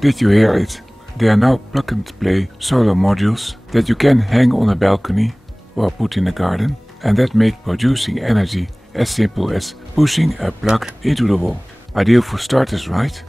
Did you hear it? They are now plug and play solar modules that you can hang on a balcony or put in a garden and that make producing energy as simple as pushing a plug into the wall. Ideal for starters, right?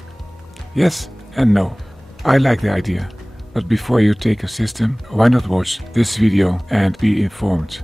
Yes and no. I like the idea. But before you take a system, why not watch this video and be informed?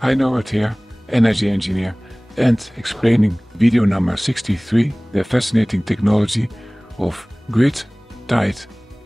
Hi Norbert here, energy engineer, and explaining video number 63, the fascinating technology of grid-tied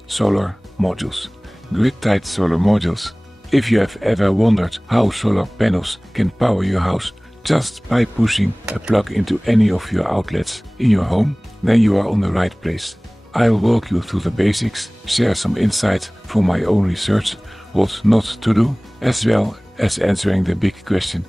solar modules. Grid-tied solar modules. If you have ever wondered how solar panels can power your house just by pushing a plug into any of your outlets in your home, then you are on the right place. I'll walk you through the basics, share some insights from my own research, what not to do, as well as answering the big question,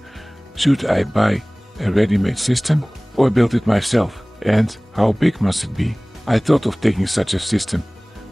should I buy a ready-made system or build it myself? And how big must it be? I thought of taking such a system,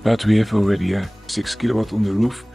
but we have already a 6 kilowatt on the roof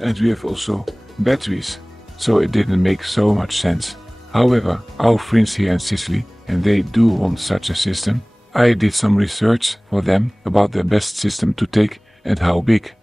and we have also batteries, so it didn't make so much sense. However, our friends here in Sicily, and they do want such a system, I did some research for them about the best system to take and how big.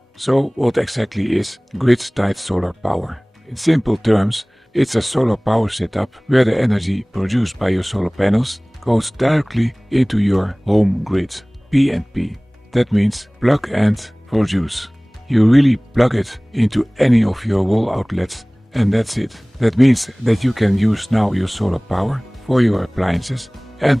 So what exactly is grid-tied solar power? In simple terms, it's a solar power setup where the energy produced by your solar panels goes directly into your home grid, PNP. That means plug and produce. You really plug it into any of your wall outlets and that's it. That means that you can use now your solar power for your appliances and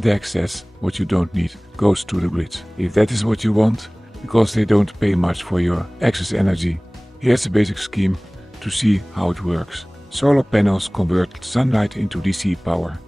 the excess, what you don't need, goes to the grid. If that is what you want, because they don't pay much for your excess energy, here's a basic scheme to see how it works. Solar panels convert sunlight into DC power.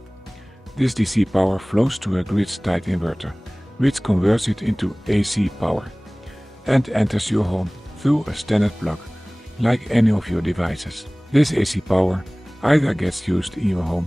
This DC power flows to a grid-tied inverter, which converts it into AC power and enters your home through a standard plug, like any of your devices. This AC power either gets used in your home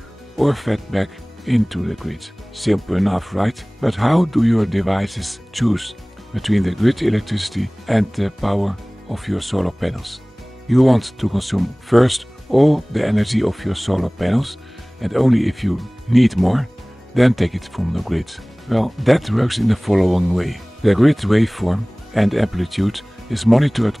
or fed back into the grid. Simple enough, right? But how do your devices choose between the grid electricity and the power of your solar panels? You want to consume first all the energy of your solar panels and only if you need more, then take it from the grid. Well, that works in the following way. The grid waveform and amplitude is monitored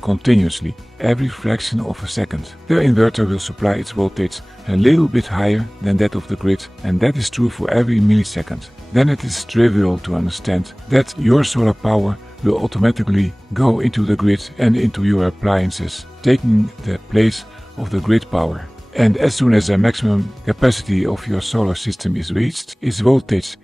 continuously every fraction of a second. The inverter will supply its voltage a little bit higher than that of the grid and that is true for every millisecond. Then it is trivial to understand that your solar power will automatically go into the grid and into your appliances, taking the place of the grid power. And as soon as the maximum capacity of your solar system is reached, its voltage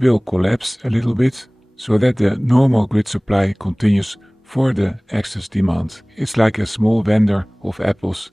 will collapse a little bit so that the normal grid supply continues for the excess demand. It's like a small vendor of apples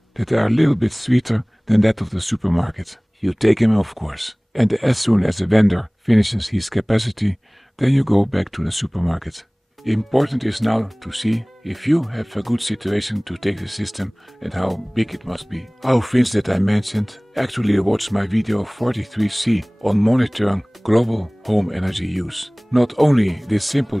that are a little bit sweeter than that of the supermarket. You take him of course, and as soon as the vendor finishes his capacity, then you go back to the supermarket. Important is now to see if you have a good situation to take the system and how big it must be. Our friends that I mentioned actually watched my video 43C on monitoring global home energy use. Not only this simple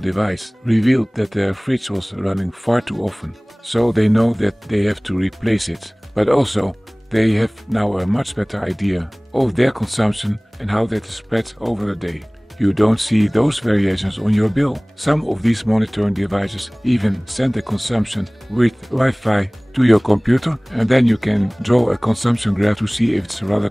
device revealed that their fridge was running far too often, so they know that they have to replace it, but also they have now a much better idea of their consumption and how that is spread over the day you don't see those variations on your bill. Some of these monitoring devices even send the consumption with Wi-Fi to your computer and then you can draw a consumption graph to see if it's rather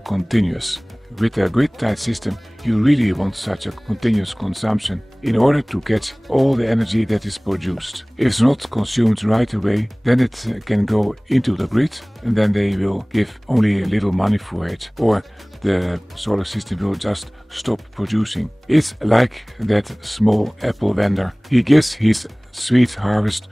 continuous. With a grid-tied system, you really want such a continuous consumption in order to catch all the energy that is produced. If it's not consumed right away, then it uh, can go into the grid and then they will give only a little money for it. Or the solar system will just stop producing. It's like that small apple vendor. He gives his sweet harvest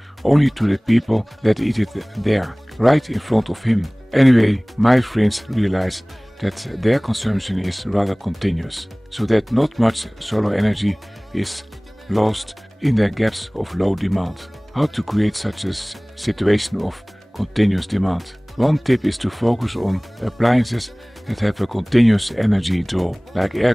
only to the people that eat it there, right in front of him. Anyway, my friends realize that their consumption is rather continuous, so that not much solar energy is lost in the gaps of low demand. How to create such a situation of continuous demand? One tip is to focus on appliances that have a continuous energy draw, like air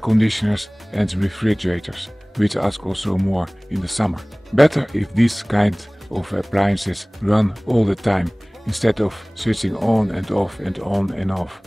conditioners and refrigerators, which ask also more in the summer. Better if these kind of appliances run all the time, instead of switching on and off and on and off.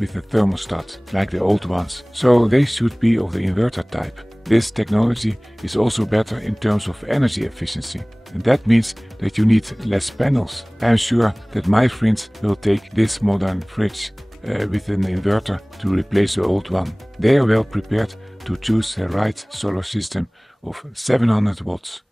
with a thermostat, like the old ones, so they should be of the inverter type. This technology is also better in terms of energy efficiency. And that means that you need less panels. I am sure that my friends will take this modern fridge uh, with an inverter to replace the old one. They are well prepared to choose the right solar system of 700 watts.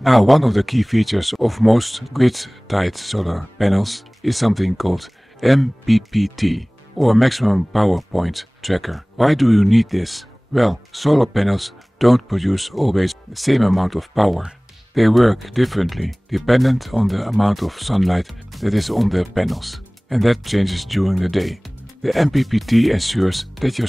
Now, one of the key features of most grid-tied solar panels is something called MPPT, or Maximum Power Point Tracker. Why do you need this? Well, solar panels don't produce always the same amount of power. They work differently, dependent on the amount of sunlight that is on the panels, and that changes during the day. The MPPT ensures that your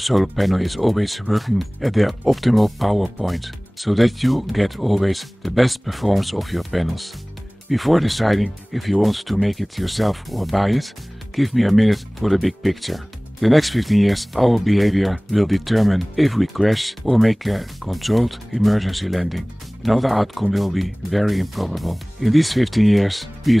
solar panel is always working at their optimal power point, so that you get always the best performance of your panels. Before deciding if you want to make it yourself or buy it, give me a minute for the big picture. The next 15 years our behavior will determine if we crash or make a controlled emergency landing. Another outcome will be very improbable. In these 15 years, we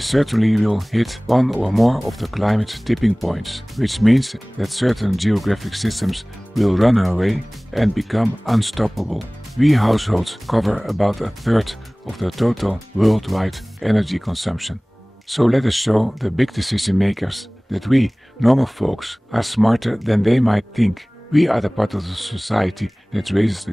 certainly will hit one or more of the climate tipping points, which means that certain geographic systems will run away and become unstoppable. We households cover about a third of the total worldwide energy consumption. So let us show the big decision makers that we, normal folks, are smarter than they might think. We are the part of the society that raises the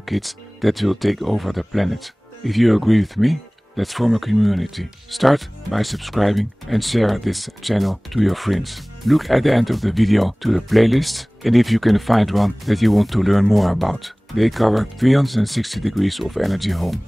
kids that will take over the planet. If you agree with me, let's form a community. Start by subscribing and share this channel to your friends. Look at the end of the video to the playlist and if you can find one that you want to learn more about. They cover 360 degrees of energy home.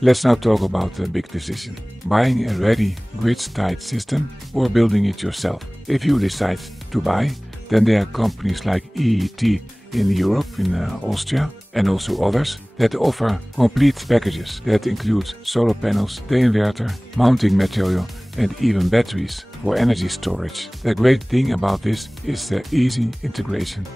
Let's now talk about the big decision. Buying a ready grid-tied system or building it yourself. If you decide to buy, then there are companies like EET in Europe, in uh, Austria, and also others that offer complete packages that include solar panels, the inverter, mounting material, and even batteries for energy storage. The great thing about this is the easy integration.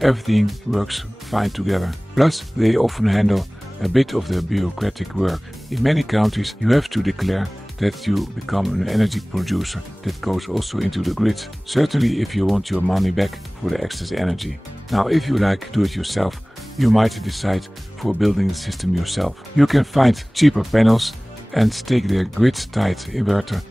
Everything works fine together. Plus, they often handle a bit of the bureaucratic work. In many countries, you have to declare that you become an energy producer that goes also into the grid. Certainly if you want your money back for the excess energy. Now if you like do it yourself, you might decide for building the system yourself. You can find cheaper panels and take the grid-tied inverter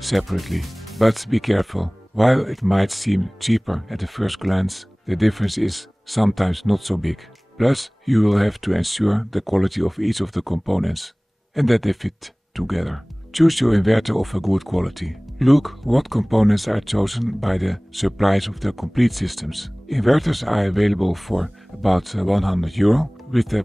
separately. But be careful, while it might seem cheaper at the first glance, the difference is sometimes not so big. Plus, you will have to ensure the quality of each of the components and that they fit together. Choose your inverter of a good quality. Look what components are chosen by the suppliers of the complete systems. Inverters are available for about 100 euro with a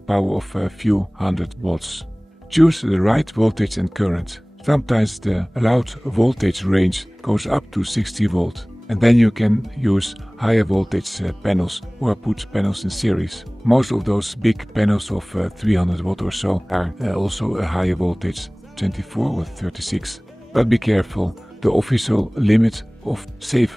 power of a few hundred watts. Choose the right voltage and current. Sometimes the allowed voltage range goes up to 60 volt and then you can use higher voltage uh, panels or put panels in series. Most of those big panels of uh, 300 watt or so are uh, also a higher voltage, 24 or 36. But be careful, the official limit of safe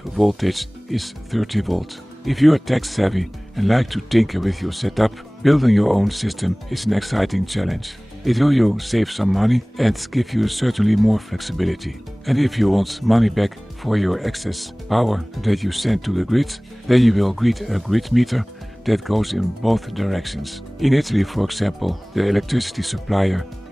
voltage is 30 volt. If you are tech savvy and like to tinker with your setup, building your own system is an exciting challenge. It will you save some money and give you certainly more flexibility. And if you want money back for your excess power that you send to the grid, then you will get a grid meter that goes in both directions. In Italy, for example, the electricity supplier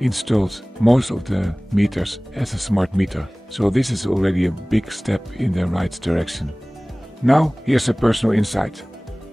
installed most of the meters as a smart meter. So this is already a big step in the right direction. Now, here's a personal insight.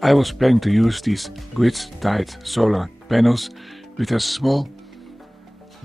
I was planning to use these grid-tied solar panels with a small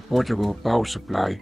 portable power supply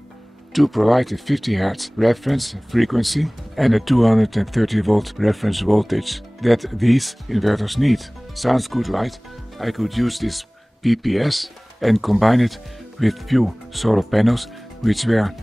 to provide a 50 Hz reference frequency and a 230 volt reference voltage that these inverters need. Sounds good, right? I could use this PPS and combine it with few solar panels which were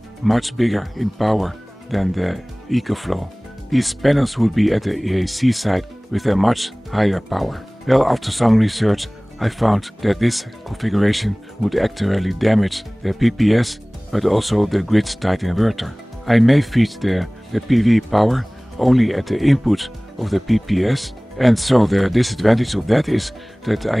much bigger in power than the EcoFlow. These panels would be at the AC side with a much higher power. Well, after some research, I found that this configuration would actually damage the PPS but also the grid-tied inverter. I may feed the, the PV power only at the input of the PPS and so the disadvantage of that is that I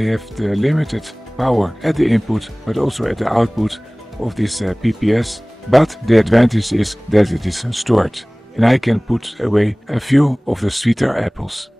have the limited power at the input but also at the output of this uh, PPS but the advantage is that it is stored and I can put away a few of the sweeter apples.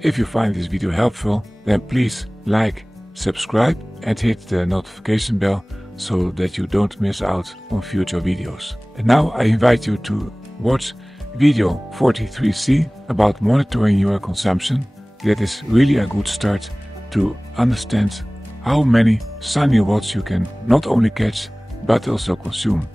If you find this video helpful, then please like, subscribe and hit the notification bell so that you don't miss out on future videos. And now I invite you to watch video 43c about monitoring your consumption. That is really a good start to understand how many sunny watts you can not only catch but also consume.